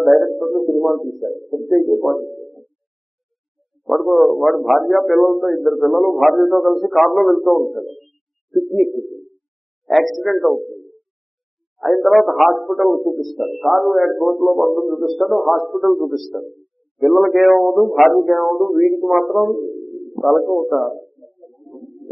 డైరెక్టర్లు సినిమాలు తీశారు. సరిగ్గా ఇదే పాయింట్ వాడు వాడు భార్య పిల్లలతో ఇద్దరు పిల్లలు భార్యతో కలిసి కారులో వెళ్తూ ఉంటాడు పిక్నిక్. యాక్సిడెంట్ అవుతుంది. అయిన తర్వాత హాస్పిటల్ చూపిస్తాడు కారు రోడ్లో బంధం చూపిస్తాడు హాస్పిటల్ చూపిస్తాడు. పిల్లలకి ఏమవదు భార్యకి ఏమవదు వీడికి మాత్రం తలకి ఒక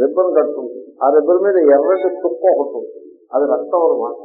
రిబ్బన్ కట్టుకుంటుంది. ఆ రిబ్బన్ మీద ఎర్రటి తుక్క ఒకటి ఉంటుంది. అది రక్తం అనమాట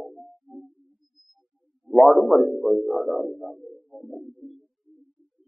వాడు మరిచిపోయినాడు అంటారు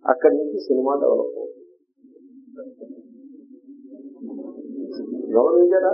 అక్కడి నుంచి సినిమా డెవలప్ అవుతుంది. గమనించారా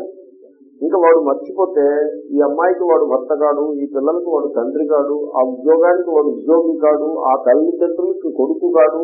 ఇంకా వాడు మర్చిపోతే ఈ అమ్మాయికి వాడు భర్త కాడు ఈ పిల్లలకు వాడు తండ్రి కాడు ఆ ఉద్యోగానికి వాడు ఉద్యోగి కాడు ఆ తల్లిదండ్రులకి కొడుకు కాడు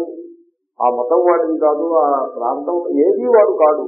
ఆ మతం వాడిని కాదు ఆ ప్రాంతం ఏది వాడు కాడు.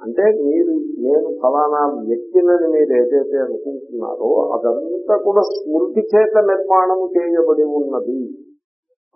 అంటే మీరు నేను ఫలానా వ్యక్తినని మీరు ఏదైతే అనుకుంటున్నారో అదంతా కూడా స్మృతి చేత నిర్మాణం చేయబడి ఉన్నది.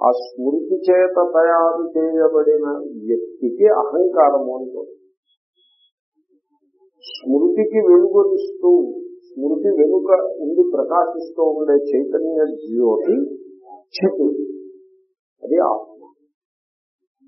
ఆ స్మృతి చేత తయారు చేయబడిన వ్యక్తికి అహంకారము అంటూ స్మృతికి వెలుగొనిస్తూ స్మృతి వెనుక ఉండి ప్రకాశిస్తూ ఉండే చైతన్య జ్యోతి చెట్టు అది ఆత్మ.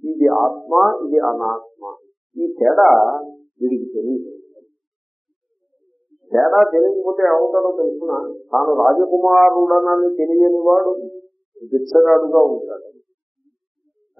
ఇది ఆత్మ ఇది అనాత్మ. ఈ తేడా వీడికి తెలియదు. తేడా తెలియకపోతే ఏమవుతాడో తెలుసిన? తాను రాజకుమారుడనని తెలియని వాడు బిచ్చగాడుగా ఉంటాడు.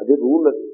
అది రూల్ అది.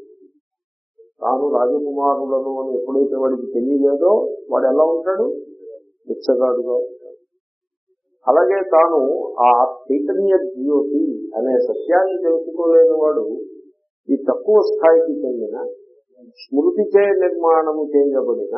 తాను రాజకుమారులను అని ఎప్పుడైతే వాడికి తెలియలేదో వాడు ఎలా ఉంటాడు? బిచ్చగాడుగా అలాగే తాను ఆ చైతన్య జ్యోతి అనే సత్యాన్ని తెలుసుకోలేని వాడు ఈ తక్కువ స్థాయికి చెందిన స్మృతిచే నిర్మాణము చేయబడిన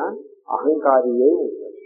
అహంకారి అయి ఉంటాడు.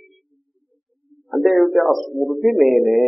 అంటే ఏమిటి? ఆ స్మృతి నేనే.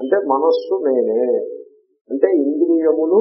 అంటే మనస్సు నేనే. అంటే ఇంద్రియములు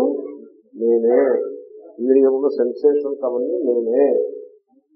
నేనే. ఇంద్రియములు సెన్సేషన్స్ అవన్నీ నేనే.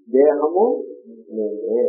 దేహము నేనే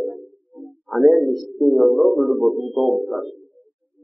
అనే నిశ్చయంలో వీడు బతుకుతూ ఉంటాడు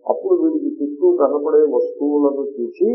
అప్పుడు వీడికి చుట్టూ కనపడే వస్తువులను చూసి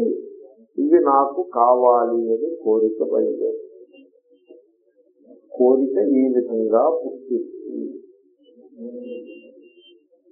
ఇవి నాకు కావాలి అని కోరిక బయలుదేరు. కోరిక ఈ విధంగా పుట్టింది.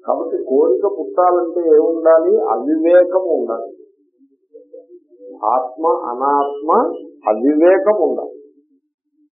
కాబట్టి కోరిక పుట్టాలంటే ఏముండాలి? అవివేకం ఉండాలి. ఆత్మ అనాత్మ అవివేకం ఉండాలి.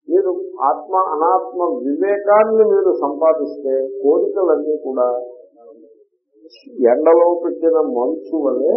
మీరు ఆత్మ అనాత్మ వివేకాన్ని మీరు సంపాదిస్తే కోరికలన్నీ కూడా ఎండలో పెట్టిన మంచు వలె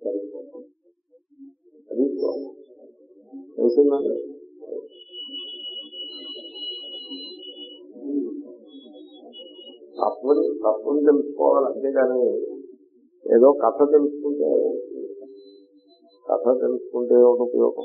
సరిపోతాయి. అది తెలిసిందండి తప్పని తప్పని తెలుసుకోవాలి అంతేగాని ఏదో కథ తెలుసుకుంటే కథ తెలుసుకుంటే ఒక ఉపయోగం?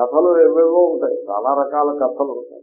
కథలు ఏవేవో ఉంటాయి. చాలా రకాల కథలు ఉంటాయి.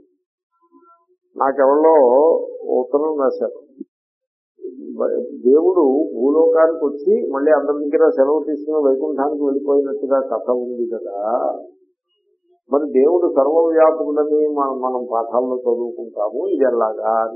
నాకెవరో ఉత్తరం రాశారు. దేవుడు భూలోకానికి వచ్చి మళ్ళీ అందరి దగ్గర సెలవు తీసుకుని వైకుంఠానికి వెళ్ళిపోయినట్టుగా కథ ఉంది కదా. మరి దేవుడు సర్వవ్యాపకుడని మనం మనం పాఠాల్లో చదువుకుంటాము. ఇది ఎలాగా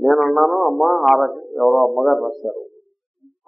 నేను అన్నాను అమ్మ ఆ రకం ఎవరో అమ్మగారు రాశారు.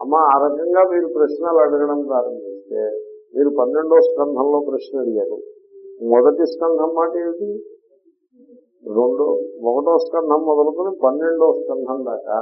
అమ్మ ఆ రకంగా మీరు ప్రశ్నలు అడగడం ప్రారంభిస్తే మీరు పన్నెండో స్కంధంలో ప్రశ్న అడిగారు. మొదటి స్కంధం మాట ఏమిటి? రెండో ఒకటో స్కంధం మొదలుకొని పన్నెండో స్కంధం దాకా.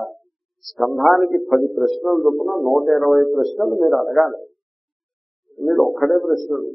స్కంధానికి పది ప్రశ్నలు చొప్పున నూట ఇరవై ప్రశ్నలు మీరు అడగాలి. మీరు ఒక్కడే ప్రశ్నలు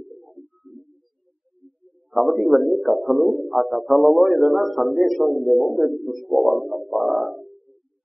కాబట్టి ఇవన్నీ కథలు. ఆ కథలలో ఏదైనా సందేశం ఉందేమో మీరు చూసుకోవాలి తప్ప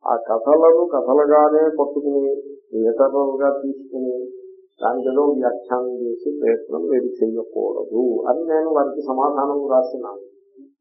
ఆ కథలను కథలుగానే పట్టుకుని లిటరల్గా తీసుకుని దానికి ఏదో వ్యాఖ్యానం చేసి ప్రయత్నం మీరు చేయకూడదు అని నేను వారికి సమాధానం రాసినాను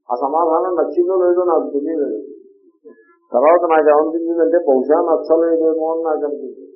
ఆ సమాధానం నచ్చిందో లేదో నాకు తెలియలేదు. తర్వాత నాకు ఏమనిపించిందంటే బహుశా నచ్చలేదేమో అని నాకు అనిపించింది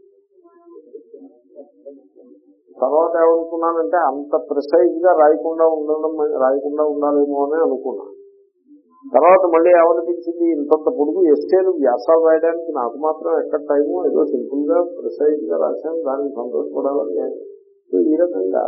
తర్వాత ఏమనుకున్నానంటే అంత ప్రిసైజ్గా రాయకుండా ఉండడం రాయకుండా ఉండాలేమో అని అనుకున్నాను. తర్వాత మళ్ళీ ఏమనిపించింది? ఇంతంత పొడుగు ఎస్టేలు వ్యాసాలు రాయడానికి నాకు మాత్రం ఎక్కడ టైము? ఏదో సింపుల్గా ప్రిసైజ్గా రాశాను దానికి సంతోషపడాలని నేను. సో ఈ రకంగా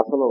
అసలు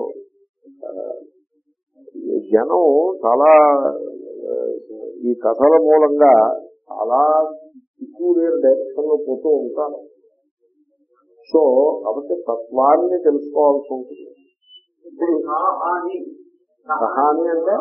ఈ జనం చాలా ఈ కథల మూలంగా చాలా ఎక్కువ డైరెక్షన్లో పోతూ ఉంటారు. సో కాబట్టి తత్వాన్ని తెలుసుకోవాల్సి ఉంటుంది. ఇప్పుడు కహాని అంటే?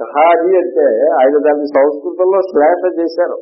కహాని అంటే ఆయన దాన్ని సంస్కృతంలో శ్లేష చేశారు.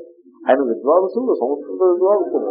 ఆయన విద్వాంసులు సంస్కృత విద్వాంసులు.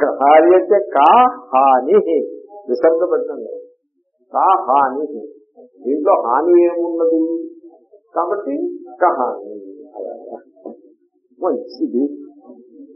కహాని అంటే కా హాని విసర్గ పెట్టండి. కా హాని దీంట్లో హాని ఏమున్నది? కాబట్టి కహాని మంచిది.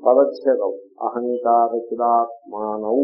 పదచ్ఛేదం అహంకారచిరాత్మానౌ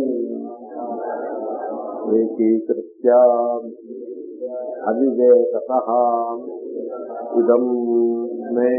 ఏకీకృత్య అవివేకత ఇదం మే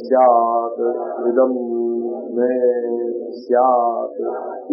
సత్ ఇదం మే సత్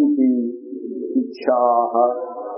ఇది ఇచ్చా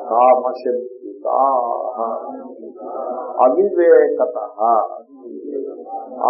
కామశబ్దితా అవివేకత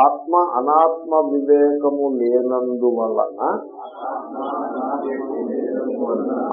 ఆత్మ అనాత్మ వివేకము లేనందువలన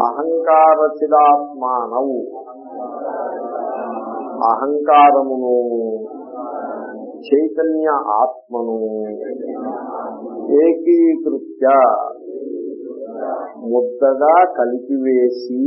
అహంకారచిదాత్మానవు అహంకారమును చైతన్య ఆత్మను ఏకీకృత్య ముద్దగా కలిపివేసి.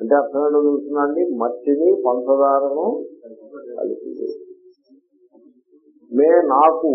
అంటే అర్థం ఏంటో తెలుస్తుందండి మట్టిని పంచదారను కలిపివేసి. మే నాకు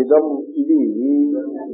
ఇదం ఇది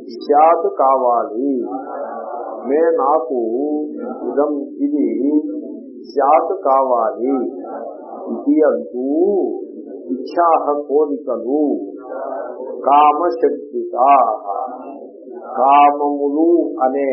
సత్ కావాలి. మే నాకు ఇదం ఇది సత్ కావాలి. ఇది అంటూ ఇచ్చాహ కోరికలు కామశక్తిత కామములు అనే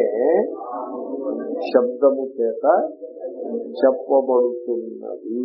శబ్దము చేత చెప్పబడుతున్నది.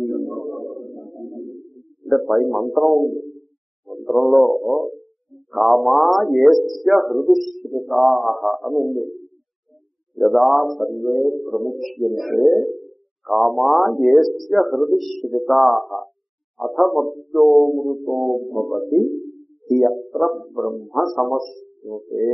అంటే పై మంత్రం ఉంది. మంత్రంలో కామా ఏస్య హృది శ్రుతా అని ఉంది. యదా సర్వే ప్రముచ్యంతే కామా ఏస్య హృది శ్రుతా అథ మత్యోమృతో భవతి ఎత్ర బ్రహ్మ సమస్నుతే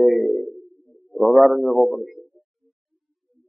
బృహదారణ్యోపనిషత్తు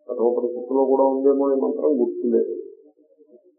కఠోపనిషత్తులో కూడా ఉందేమో ఈ మంత్రం గుర్తులేదు.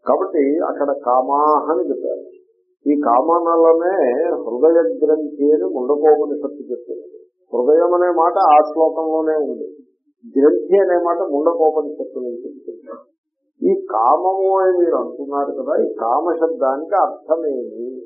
కాబట్టి అక్కడ కామాహ అని చెప్పారు. ఈ కామనలనే హృదయ గ్రంథి అని ముండకోపనిషత్తు చెప్తుంది హృదయం అనే మాట ఆ శ్లోకంలోనే ఉంది. గ్రంథి అనే మాట ముండకోపనిషత్తు నుంచి ఈ కామము అని మీరు అంటున్నారు కదా ఈ కామ శబ్దానికి అర్థమేమి?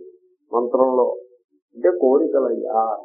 మంత్రంలో. అంటే కోరికలయ్యా.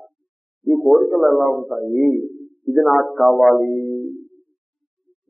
ఈ కోరికలు ఎలా ఉంటాయి? ఇది నాకు కావాలి.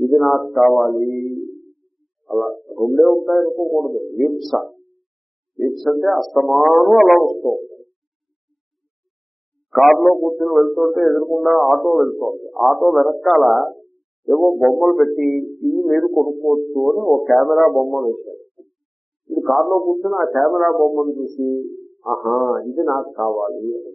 ఇది నాకు కావాలి. అలా రెండే ఉంటాయి అనుకోకూడదు హింస. లిప్స్ అంటే అస్తమానం అలా వస్తూ ఉంటాయి కారులో కూర్చొని వెళ్తుంటే ఎదురుకుండా ఆటో వెళ్తోంది. ఆటో వెనకాల ఏవో బొమ్మలు పెట్టి ఇవి మీరు కొనుక్కోవచ్చు అని ఓ కెమెరా బొమ్మ వేశారు. ఇది కారులో కూర్చొని ఆ కెమెరా బొమ్మను చూసి ఆహా ఇది నాకు కావాలి.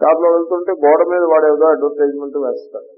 కారులో వెళ్తుంటే గోడ మీద వాడు ఏదో అడ్వర్టైజ్మెంట్ వేస్తాడు.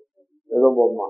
ఏదో బొమ్మ.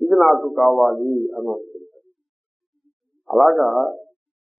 ఇది నాకు కావాలి అని అనుకుంటాడు. అలాగా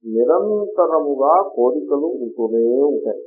నిరంతరముగా కోరికలు ఉంటూనే ఉంటాయి.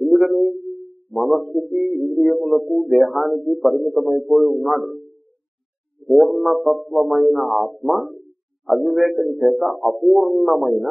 ఎందుకని? మనస్సుకి ఇంద్రియములకు దేహానికి పరిమితమైపోయి ఉన్నాడు. పూర్ణతత్వమైన ఆత్మ అవివేకం చేత అపూర్ణమైన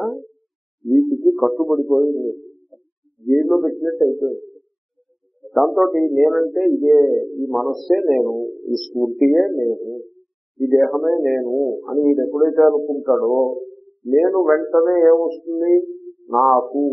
వీటికి కట్టుబడిపోయి ఉంది. జైల్లో పెట్టినట్టు అయిపోయింది. దాంతో నేనంటే ఇదే ఈ మనస్సే నేను ఈ స్ఫూర్తియే నేను ఈ దేహమే నేను అని వీడు ఎప్పుడైతే అనుకుంటాడో నేను వెంటనే ఏమొస్తుంది? నాకు.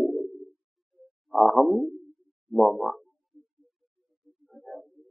అహం మమ.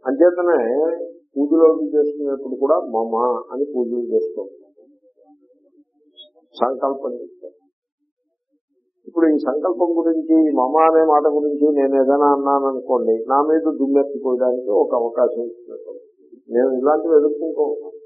అంచేతనే పూజలోకి చేసుకునేప్పుడు కూడా మమ అని పూజలు చేస్తాం. సంకల్పం చేస్తాం. ఇప్పుడు ఈ సంకల్పం గురించి మమ అనే మాట గురించి నేను ఏదైనా అన్నాను అనుకోండి నా మీద దుమ్మెత్తిపోయడానికి ఒక అవకాశం ఇస్తున్నట్టు. నేను ఇలాంటివి ఎదుర్కొంటూ ఉంటాను.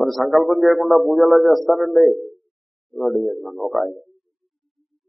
మరి సంకల్పం చేయకుండా పూజ ఎలా చేస్తానండి అని అడిగాను నన్ను ఒక ఆయన.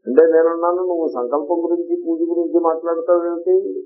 అంటే నేనున్నాను నువ్వు సంకల్పం గురించి పూజ గురించి మాట్లాడతావేమిటి?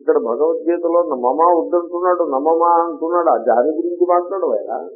ఇక్కడ భగవద్గీతలో మమ వద్దంటున్నాడు నమ్మమా అంటున్నాడు. ఆ దాని గురించి మాట్లాడవా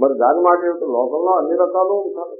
మరి దాని మాట ఏమిటి? లోకంలో అన్ని రకాలు ఉంటారు.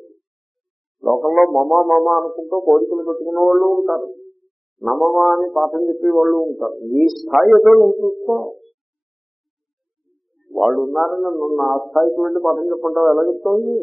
లోకంలో మమ మమ అనుకుంటూ కోరికలు పెట్టుకున్న వాళ్ళు ఉంటారు. నమమా అని పాఠం చెప్పే వాళ్ళు ఉంటారు. నీ స్థాయి ఏదో నువ్వు చూసుకో. వాళ్ళు ఉన్నారని నన్ను నా స్థాయికి వెళ్ళి పాఠం చెప్పుకుంటావు ఎలా చెప్తావు?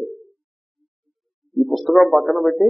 ఈ పుస్తకం పక్కన పెట్టి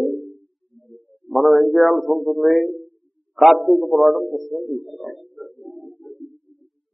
మనం ఏం చేయాల్సి ఉంటుంది? కార్తీక పురాణం పుస్తకం తీసుకురావాలి.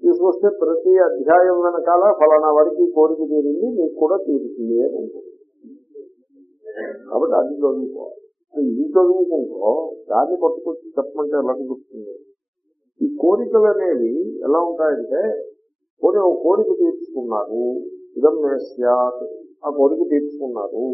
తీసుకొస్తే ప్రతి అధ్యాయం వెనకాల ఫలానా వారికి కోరిక తీరింది మీకు కూడా తీరుతుంది అని ఉంటుంది కాబట్టి అది చదువుకోవాలి. ఇది చదువుకుంటూ దాన్ని పట్టుకొచ్చి చెప్పమంటే ఎలా కుదురుతుంది ఈ కోరికలు అనేవి ఎలా ఉంటాయంటే పోనీ ఒక కోరిక తీర్చుకున్నారు ఇదం వేస్యాత్ ఆ కోరిక తీర్చుకున్నారు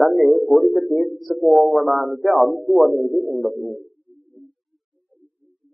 దాన్ని కోరిక తీర్చుకోవడానికి అంతు అనేది ఉండదు.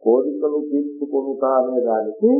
కోరికలు తీర్చుకుంటా అనే దానికి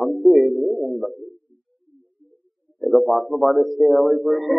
అంతు ఏమీ ఉండదు. ఏదో పాటలు పాడేస్తే ఏమైపోయింది?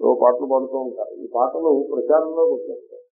ఏదో పాటలు పాడుతూ ఉంటారు. ఈ పాటలు ప్రచారంలోకి వచ్చేస్తాయి.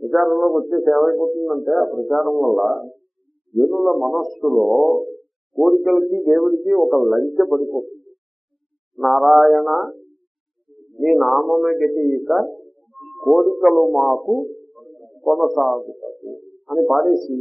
ప్రచారంలోకి వచ్చేసి ఏమైపోతుందంటే ఆ ప్రచారం వల్ల జనుల మనస్సులో కోరికలకి దేవుడికి ఒక లంచె పడిపోతుంది. నారాయణ నీ నామమే గతిక కోరికలు మాకు కొనసాగుతాయి అని పాడేసి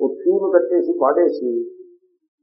ఓ ట్యూన్ కట్టేసి పాడేసి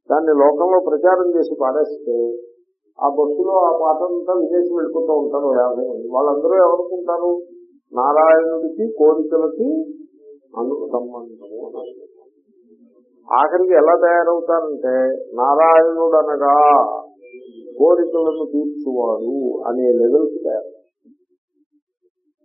దాన్ని లోకంలో ప్రచారం చేసి పాడేస్తే ఆ బస్సులో ఆ పాట అంతా విదేశీ వెళ్ళిపోతూ ఉంటారు యాభై మంది. వాళ్ళందరూ ఎవరుకుంటారు నారాయణుడికి కోరికలకి అందుకు సంబంధము అని ఆఖరికి ఎలా తయారవుతారంటే నారాయణుడు అనగా కోరికలను తీర్చువాడు అనే లెవెల్కి తయారు.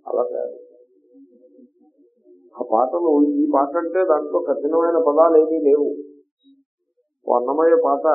అలా తయారు. ఆ పాటలు ఈ పాట అంటే దాంట్లో కఠినమైన పదాలు ఏమీ లేవు అన్నమయ్య పాట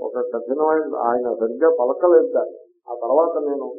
ఒక కఠినమైన ఆయన సరిగ్గా పలకలేదు దాన్ని. ఆ తర్వాత నేను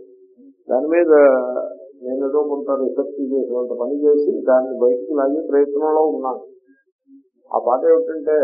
దాని మీద నేను ఏదో కొంత రీసెర్చ్ చేసినంత పని చేసి దాన్ని బయటికి లాగే ప్రయత్నంలో ఉన్నాను. ఆ పాట ఏమిటంటే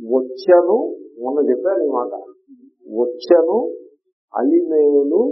వచ్చను మొన్న చెప్పాను ఈ మాట. వచ్చను అలిమేలు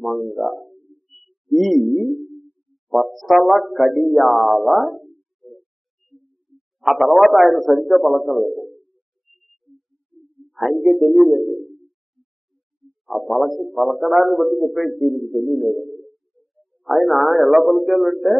మంగ. ఈ పచ్చల కడియాల ఆ తర్వాత ఆయన సరిగ్గా పలకలేదు. ఆయనకే తెలియలేదు. ఆ పలక పలకడాన్ని బట్టి చెప్పేది దీనికి తెలియలేదు. ఆయన ఎలా పలికాడంటే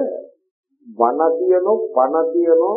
వనతి అనో పనతి అనో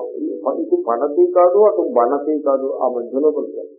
ఇటు పనతి కాదు అటు బనతి కాదు ఆ మధ్యలో పడుతుంది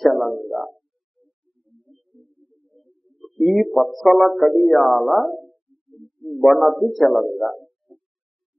చలంగా. ఈ పచ్చల కడియాల బనతి చలంగా.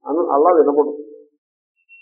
అని అలా వినపడుతుంది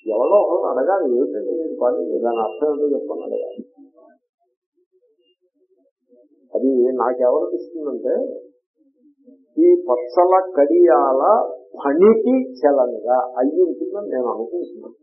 ఎవరో ఒకరు అడగాలి ఏమిటండి మీరు పని? దాని అర్థం ఏంటో చెప్పండి అడగాలి అది నాకెవరికిస్తుందంటే ఈ పచ్చల కడియాల ఫణికి చలనగా. అయ్యి ఉంటుందని నేను అనుకుంటున్నాను.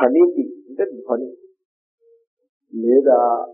ఫణికి అంటే ధ్వని. లేదా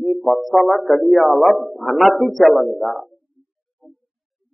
ఈ పచ్చల కడియాల భణతి చలనగా.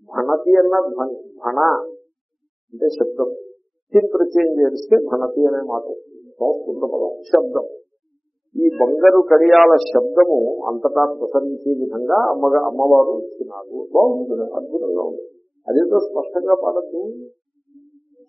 భణతి అన్న ధ్వని భణ అంటే శబ్దం. తిన్ ప్రత్యయం చేస్తే భణతి అనే మాట వస్తుంది. సంస్కృత పదం శబ్దం. ఈ బంగారు కడియాల శబ్దము అంతటా ప్రసరించే విధంగా అమ్మగా అమ్మవారు ఇచ్చినారు బాగుంటుంది అద్భుతంగా ఉంది. అదేదో స్పష్టంగా పాడద్దు.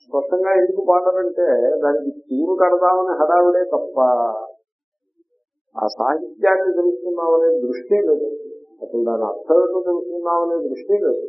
స్పష్టంగా ఎందుకు పాడారంటే దానికి తీరు కడదామని హడావిడే తప్ప ఆ సాహిత్యాన్ని తెలుసుకున్నామనే దృష్టి లేదు. అసలు దాని అర్థం ఏంటో దృష్టి లేదు.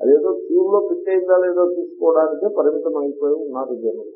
అదేదో తీరులో అయిందా లేదో తీసుకోవడానికే పరిమితం అయిపోయి ఉన్నారు జనం.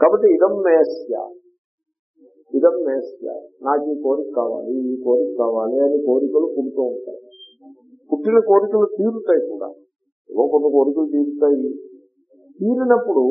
కాబట్టి ఇదం మేస్య. ఇదం మేస్య. నాకు ఈ కోరిక కావాలి ఈ కోరిక కావాలి అని కోరికలు పుడుతూ ఉంటాయి. పుట్టిన కోరికలు తీరుతాయి కూడా. ఏవో కొన్ని కోరికలు తీరుతాయి. తీరినప్పుడు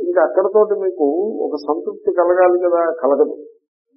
ఇంకా అక్కడతోటి మీకు ఒక సంతృప్తి కలగాలి కదా కలగదు.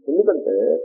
ఎందుకంటే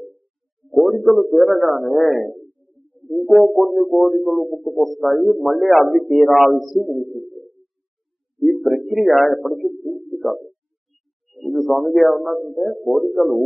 కోరికలు తీరగానే ఇంకో కొన్ని కోరికలు పుట్టుకొస్తాయి మళ్ళీ అవి తీరాల్సి ఉంటుంది. ఈ ప్రక్రియ ఎప్పటికీ పూర్తి కాదు. ఇది స్వామిజీ ఏమన్నారంటే కోరికలు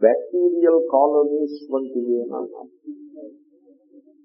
బ్యాక్టీరియల్ కాలనీస్ వంటివి అని అన్నారు.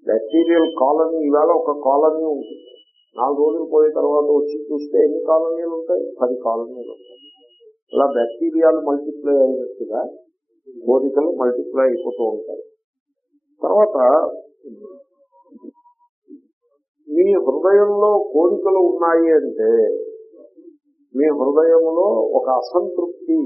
బ్యాక్టీరియల్ కాలనీ ఇవాళ ఒక కాలనీ ఉంటుంది. నాలుగు రోజులు పోయిన తర్వాత వచ్చి చూస్తే ఎన్ని కాలనీలు ఉంటాయి? పది కాలనీలు ఉంటాయి. అలా బ్యాక్టీరియాలు మల్టిప్లై అయినట్టుగా కోరికలు మల్టిప్లై అయిపోతూ ఉంటాయి. తర్వాత మీ హృదయంలో కోరికలు ఉన్నాయి అంటే మీ హృదయంలో ఒక అసంతృప్తి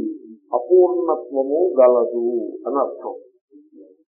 అపూర్ణత్వము గలదు అని అర్థం.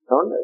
ఏమండి?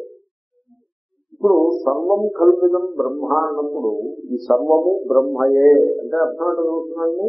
ఇప్పుడు సర్వం కల్పితం బ్రహ్మ అన్నప్పుడు ఈ సర్వము బ్రహ్మయే అంటే అర్థం ఏంటో చూస్తున్నాండి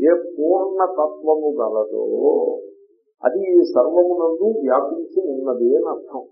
ఏ పూర్ణతత్వము గలదో అది ఈ సర్వమునందు వ్యాపించి ఉన్నది అని అర్థం.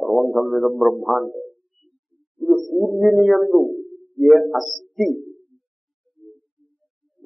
సర్వం కల్పితం బ్రహ్మ అంటే. ఇది సూర్యుని ఎందు ఏ అస్థి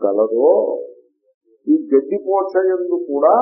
గలదో ఈ గడ్డిపోచ యందు కూడా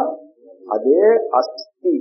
అదే అస్థి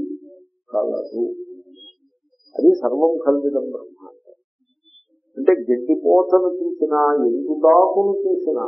కలదు. అది సర్వం కలిగిన బ్రహ్మ. అంటే అంటే గడ్డిపోచను చూసినా ఎండుటాకును చూసినా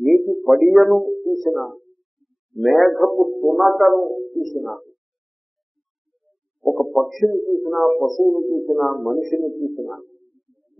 నీటి పడియను చూసినా మేఘపు తునకను చూసినా ఒక పక్షిని చూసినా పశువును చూసినా మనిషిని చూసినా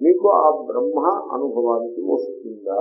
మీకు ఆ బ్రహ్మ అనుభవానికి వస్తుందా?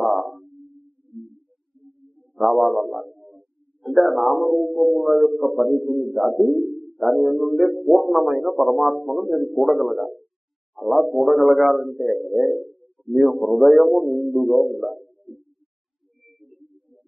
రావాలన్నా అంటే నామరూపముల యొక్క పరిధిని దాటి దాని నుండే పూర్ణమైన పరమాత్మను మీరు చూడగలగాలి. అలా చూడగలగాలంటే మీ హృదయము నిండుగా ఉండాలి.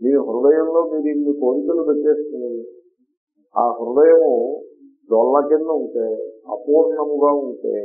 మీ హృదయంలో మీరు ఇన్ని కోరికలు పెట్టేసుకుని ఆ హృదయము డొల్ల కింద ఉంటే అపూర్ణముగా ఉంటే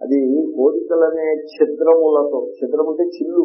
అది కోరికలనే ఛిద్రములతో ఛిద్రం అంటే చిల్లు.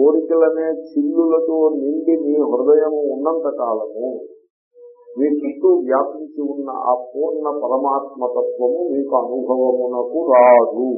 కోరికలనే చిల్లులతో నిండి మీ హృదయం ఉన్నంత కాలము మీ చుట్టూ వ్యాపించి ఉన్న ఆ పూర్ణ పరమాత్మతత్వము మీకు అనుభవమునకు రాదు.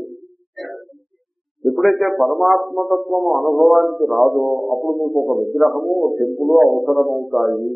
ఎప్పుడైతే పరమాత్మతత్వము అనుభవానికి రాదో అప్పుడు మీకు ఒక విగ్రహము ఒక టెంపులు అవసరమవుతాయి.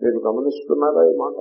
మీరు గమనిస్తున్నారా ఈ మాట?